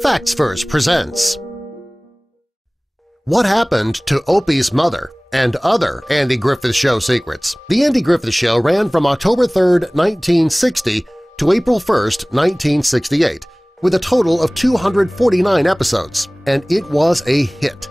Facts Verse presents What Happened to Opie's Mother and Other Andy Griffith Show Secrets. The Andy Griffith Show ran from October 3, 1960 to April 1, 1968, with a total of 249 episodes, and it was a hit.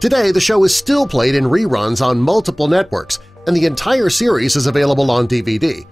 Today, the show is still played in reruns on multiple networks, and the entire series is available on DVD.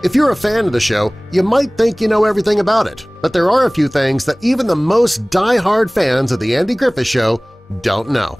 If you're a fan of the show, you might think you know everything about it, but there are a few things that even the most die-hard fans of The Andy Griffith Show don't know.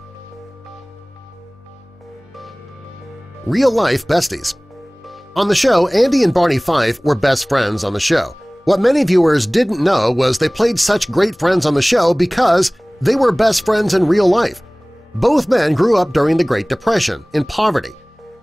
Real-life besties On the show, Andy and Barney Fife were best friends on the show. What many viewers didn't know was they played such great friends on the show because they were best friends in real life. Both men grew up during the Great Depression, in poverty,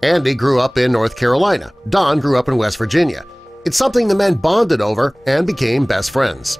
Andy grew up in North Carolina. Don grew up in West Virginia. It's something the men bonded over and became best friends.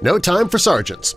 No time for sergeants.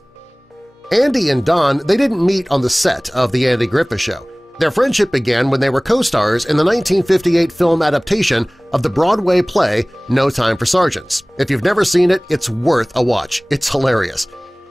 Andy and Don they didn't meet on the set of The Andy Griffith Show. Their friendship began when they were co-stars in the 1958 film adaptation of the Broadway play No Time for Sergeants. If you've never seen it, it's worth a watch. It's hilarious.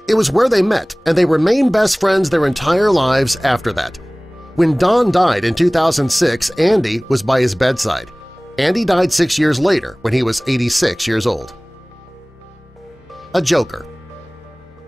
It was where they met, and they remained best friends their entire lives after that. When Don died in 2006, Andy was by his bedside. Andy died six years later when he was 86 years old. A Joker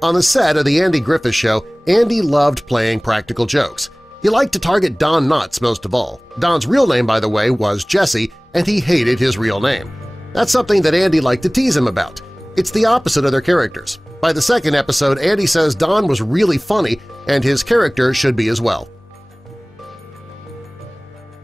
On the set of The Andy Griffith Show, Andy loved playing practical jokes. He liked to target Don Knotts most of all. Don's real name, by the way, was Jesse, and he hated his real name. That's something that Andy liked to tease him about. It's the opposite of their characters. By the second episode, Andy says Don was really funny and his character should be as well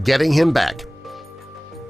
getting him back.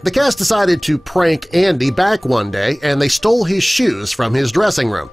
The cast decided to prank Andy back one day and they stole his shoes from his dressing room.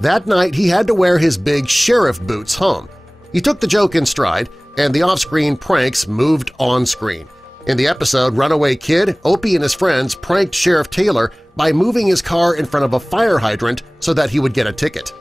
That night he had to wear his big sheriff boots home. He took the joke in stride, and the off-screen pranks moved on-screen. In the episode Runaway Kid, Opie and his friends pranked Sheriff Taylor by moving his car in front of a fire hydrant so that he would get a ticket.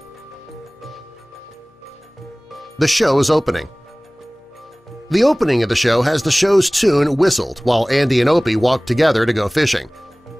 The show is opening. The opening of the show has the show's tune whistled while Andy and Opie walk together to go fishing.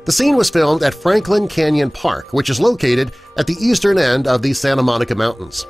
The scene was filmed at Franklin Canyon Park, which is located at the eastern end of the Santa Monica Mountains.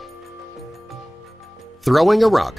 Throwing a Rock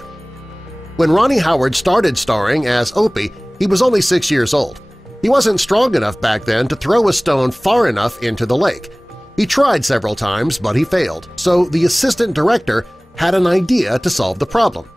When Ronnie Howard started starring as Opie, he was only six years old. He wasn't strong enough back then to throw a stone far enough into the lake. He tried several times, but he failed, so the assistant director had an idea to solve the problem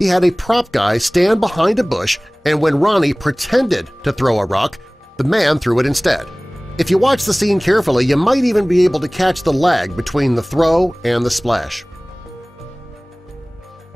he had a prop guy stand behind a bush and when Ronnie pretended to throw a rock, the man threw it instead. If you watch the scene carefully, you might even be able to catch the lag between the throw and the splash.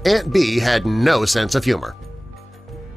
Aunt Bee had no sense of humor.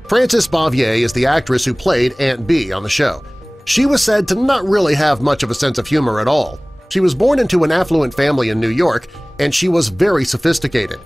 Frances Bavier is the actress who played Aunt Bee on the show. She was said to not really have much of a sense of humor at all. She was born into an affluent family in New York, and she was very sophisticated.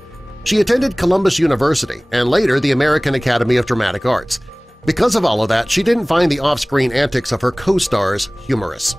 She attended Columbia University and later the American Academy of Dramatic Arts. Because of all of that, she didn't find the off-screen antics of her co-stars humorous.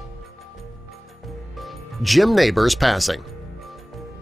Jim Nabors passing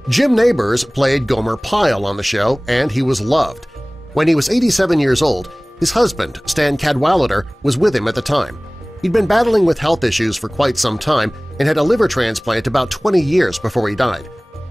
Jim Nabors played Gomer Pyle on the show, and he was loved. When he was 87 years old, his husband, Stan Cadwallader, was with him at the time. He'd been battling with health issues for quite some time and had a liver transplant about 20 years before he died.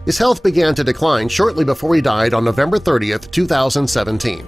His health began to decline shortly before he died on November 30, 2017.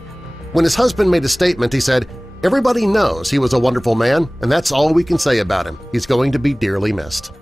When his husband made a statement, he said, Everybody knows he was a wonderful man, and that's all we can say about him. He's going to be dearly missed.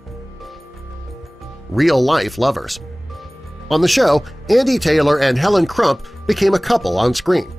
Real-life lovers On the show, Andy Taylor and Helen Crump became a couple on screen.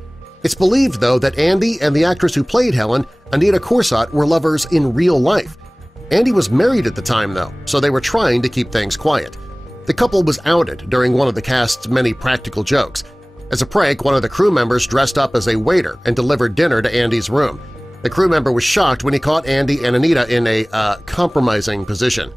It's believed, though, that Andy and the actress who played Helen, Aneta Corsaut, were lovers in real life. Andy was married at the time, though, so they were trying to keep things quiet. The couple was outed during one of the cast's many practical jokes. As a prank, one of the crew members dressed up as a waiter and delivered dinner to Andy's room. The crew member was shocked when he caught Andy and Aneta in a uh, compromising position.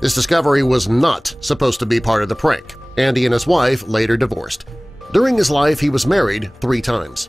This discovery was not supposed to be part of the prank. Andy and his wife later divorced. During his life, he was married three times.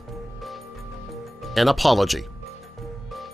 An apology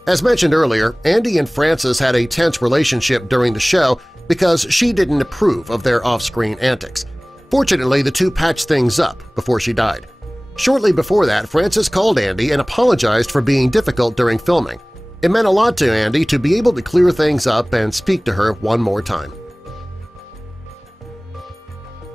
As mentioned earlier, Andy and Frances had a tense relationship during the show because she didn't approve of their off-screen antics. Fortunately, the two patched things up before she died. Shortly before that, Frances called Andy and apologized for being difficult during filming. It meant a lot to Andy to be able to clear things up and speak to her one more time.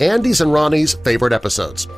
Andy's and Ronnie's favorite episodes.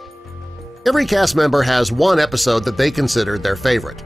Every cast member has one episode that they considered their favorite.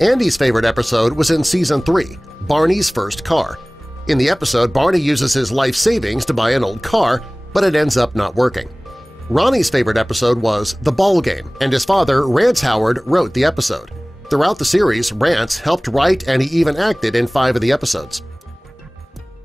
Andy's favorite episode was in Season 3, Barney's First Car. In the episode, Barney uses his life savings to buy an old car, but it ends up not working. Ronnie's favorite episode was The Ball Game, and his father, Rance Howard, wrote the episode. Throughout the series, Rance helped write and he even acted in five of the episodes.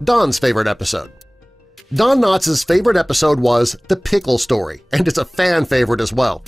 Don's favorite episode Don Knotts' favorite episode was The Pickle Story, and it's a fan favorite as well.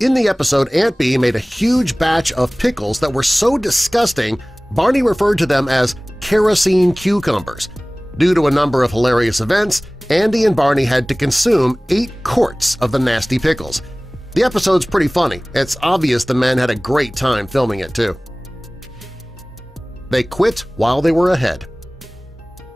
In the episode, Aunt Bee made a huge batch of pickles that were so disgusting Barney referred to them as kerosene cucumbers. Due to a number of hilarious events, Andy and Barney had to consume eight quarts of the nasty pickles. The episode's pretty funny. It's obvious the men had a great time filming it, too. They quit while they were ahead.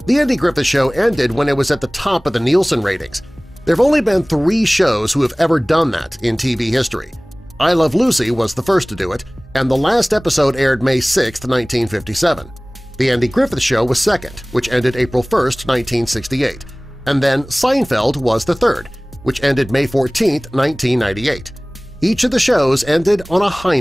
The Andy Griffith Show ended when it was at the top of the Nielsen ratings, there have only been three shows who have ever done that in TV history. I Love Lucy was the first to do it, and the last episode aired May 6, 1957. The Andy Griffith Show was second, which ended April 1, 1968, and then Seinfeld was the third, which ended May 14, 1998. Each of the shows ended on a high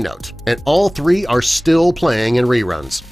note, and all three are still playing in reruns.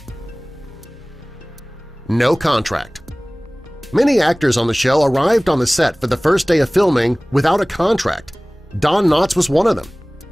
No contract Many actors on the show arrived on the set for the first day of filming without a contract. Don Knotts was one of them.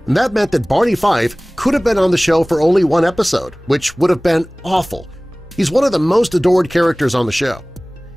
And that meant that Barney Fife could have been on the show for only one episode, which would have been awful. He's one of the most adored characters on the show.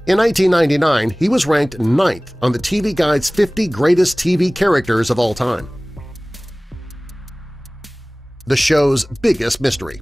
In 1999, he was ranked ninth on the TV Guide's 50 Greatest TV Characters of All Time. The show's biggest mystery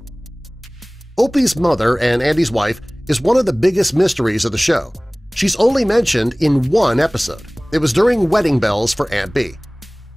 Opie's mother and Andy's wife is one of the biggest mysteries of the show. She's only mentioned in one episode. It was during Wedding Bells for Aunt Bee.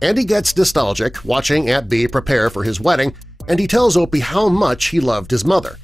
Andy gets nostalgic watching Aunt Bee prepare for his wedding, and he tells Opie how much he loved his mother.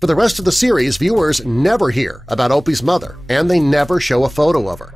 For the rest of the series, viewers never hear about Opie's mother, and they never show a photo of her.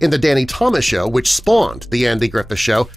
In the Danny Thomas Show, which spawned the Andy Griffith Show,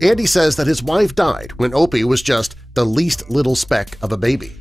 Andy says that his wife died when Opie was just the least little speck of a baby.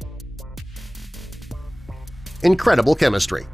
Incredible chemistry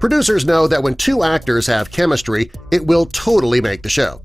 Producers know that when two actors have chemistry, it will totally make the show.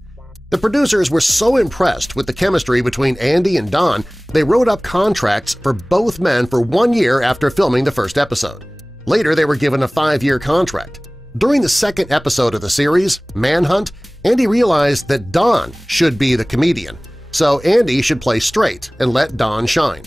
The producers were so impressed with the chemistry between Andy and Don, they wrote up contracts for both men for one year after filming the first episode. Later, they were given a five-year contract. During the second episode of the series, Manhunt, Andy realized that Don should be the comedian, so Andy should play straight and let Don shine.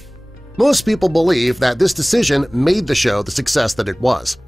Most people believe that this decision made the show the success that it was.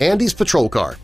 Andy's patrol car.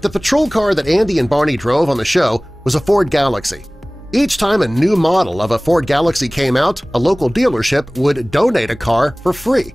The patrol car that Andy and Barney drove on the show was a Ford Galaxie. Each time a new model of a Ford Galaxie came out, a local dealership would donate a car for free.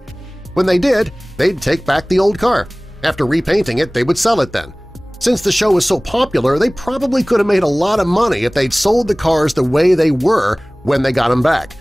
When they did, they'd take back the old car. After repainting it, they would sell it then. Since the show was so popular, they probably could have made a lot of money if they'd sold the cars the way they were when they got them back.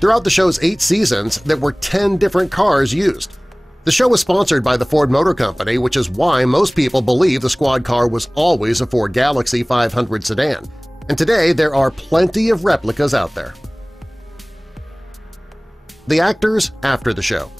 Throughout the show's eight seasons, there were 10 different cars used. The show was sponsored by the Ford Motor Company, which is why most people believe the squad car was always a Ford Galaxie 500 sedan, and today there are plenty of replicas out there. The actors after the show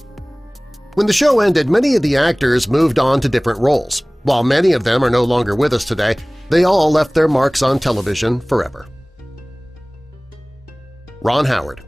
When the show ended, many of the actors moved on to different roles. While many of them are no longer with us today, they all left their marks on television forever. Ron Howard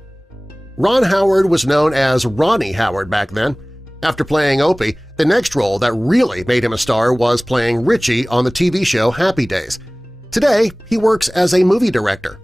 Ron Howard was known as Ronnie Howard back then. After playing Opie, the next role that really made him a star was playing Richie on the TV show Happy Days. Today, he works as a movie director.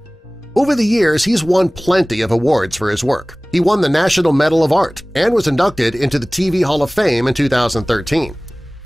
Over the years, he's won plenty of awards for his work. He won the National Medal of Art and was inducted into the TV Hall of Fame in 2013.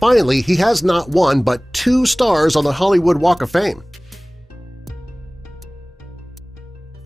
Finally, he has not one but two stars on the Hollywood Walk of Fame.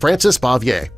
Frances Bavier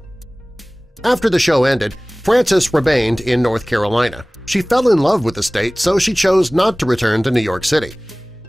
After the show ended, Frances remained in North Carolina. She fell in love with the state, so she chose not to return to New York City.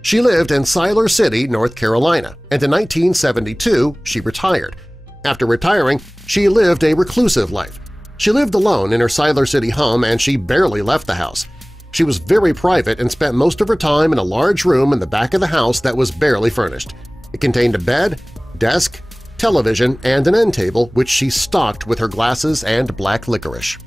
She lived in Siler City, North Carolina, and in 1972 she retired. After retiring, she lived a reclusive life. She lived alone in her Siler City home and she barely left the house. She was very private and spent most of her time in a large room in the back of the house that was barely furnished. It contained a bed, desk, television, and an end table which she stocked with her glasses and black licorice.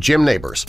Jim Nabors.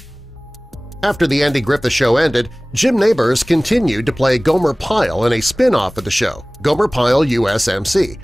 After the Andy Griffith Show ended, Jim Nabors continued to play Gomer Pyle in a spin-off of the show, Gomer Pyle USMC.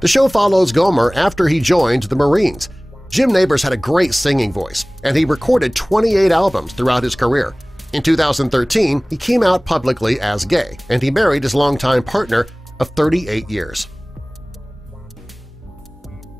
The show follows Gomer after he joined the Marines. Jim Nabors had a great singing voice, and he recorded 28 albums throughout his career. In 2013, he came out publicly as gay, and he married his longtime partner of 38 years.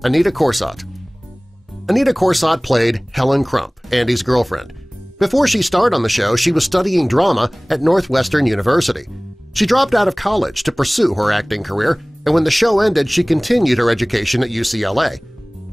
Aneta Corsaut Aneta Corsaut played Helen Crump, Andy's girlfriend. Before she starred on the show, she was studying drama at Northwestern University. She dropped out of college to pursue her acting career, and when the show ended, she continued her education at UCLA.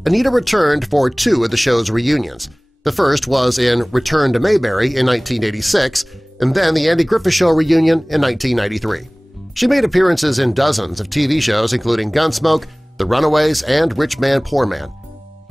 Aneta returned for two of the show's reunions. The first was in Return to Mayberry in 1986, and then the Andy Griffith Show reunion in 1993. She made appearances in dozens of TV shows including Gunsmoke, The Runaways, and Rich Man Poor Man.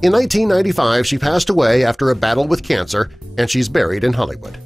In 1995, she passed away after a battle with cancer, and she's buried in Hollywood.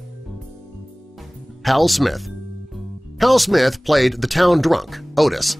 Hal Smith Hal Smith played the town drunk, Otis.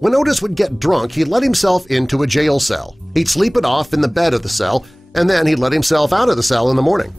When Otis would get drunk, he'd let himself into a jail cell. He'd sleep it off in the bed of the cell, and then he'd let himself out of the cell in the morning.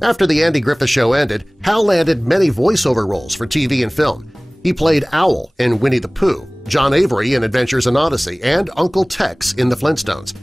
After the Andy Griffith Show ended, Hal landed many voiceover roles for TV and film. He played Owl in Winnie the Pooh, John Avery in Adventures in Odyssey, and Uncle Tex in The Flintstones.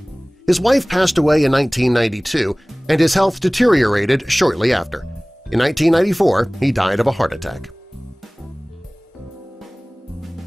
His wife passed away in 1992, and his health deteriorated shortly after. In 1994, he died of a heart attack.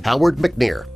Howard McNear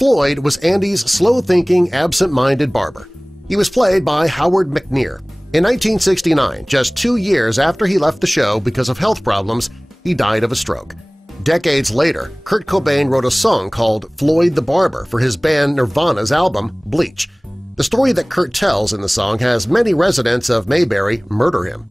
Floyd was Andy's slow-thinking, absent-minded barber. He was played by Howard McNear. In 1969, just two years after he left the show because of health problems, he died of a stroke. Decades later, Kurt Cobain wrote a song called Floyd the Barber for his band Nirvana's album Bleach. The story that Kurt tells in the song has many residents of Mayberry murder him.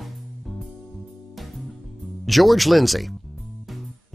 George Lindsay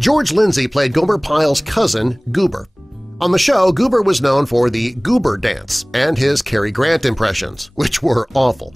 George Lindsay played Gomer Pyle's cousin, Goober. On the show, Goober was known for the Goober dance and his Cary Grant impressions, which were awful.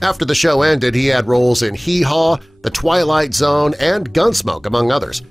After the show ended, he had roles in Hee Haw, The Twilight Zone, and Gunsmoke, among others.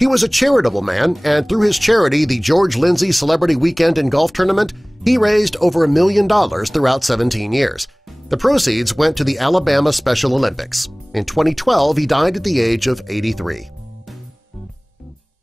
He was a charitable man, and through his charity, the George Lindsay Celebrity Weekend and Golf Tournament, he raised over a million dollars throughout 17 years. The proceeds went to the Alabama Special Olympics. In 2012, he died at the age of 83.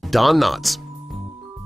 Don Knotts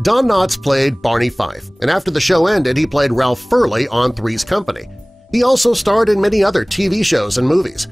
Don Knotts played Barney Fife, and after the show ended, he played Ralph Furley on Three's Company. He also starred in many other TV shows and movies.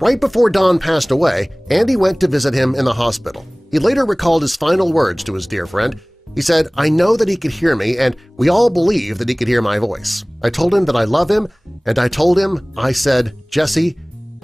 Right before Don passed away, Andy went to visit him in the hospital. He later recalled his final words to his dear friend, he said, I know that he could hear me, and we all believe that he could hear my voice. I told him that I love him, and I told him, I said, Jesse,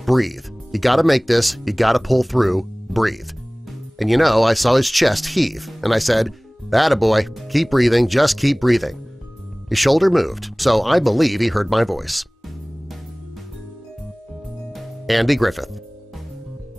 breathe. You gotta make this, you gotta pull through, breathe. And you know, I saw his chest heave, and I said, That boy, keep breathing, just keep breathing. His shoulder moved, so I believe he heard my voice. Andy Griffith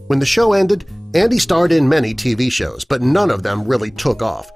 When the show ended, Andy starred in many TV shows, but none of them really took off.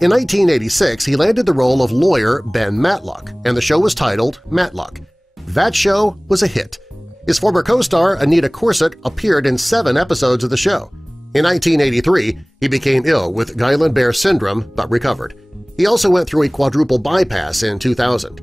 In 1986, he landed the role of lawyer Ben Matlock, and the show was titled Matlock. That show was a hit. His former co-star Aneta Corsaut appeared in seven episodes of the show. In 1983, he became ill with Guillain-Barré syndrome but recovered. He also went through a quadruple bypass in 2000.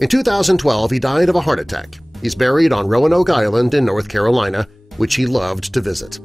In 2012, he died of a heart attack. He's buried on Roanoke Island in North Carolina, which he loved to visit.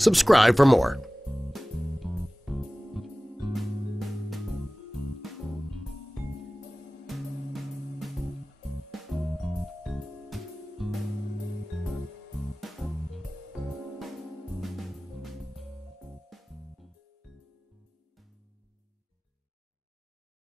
Subscribe for more.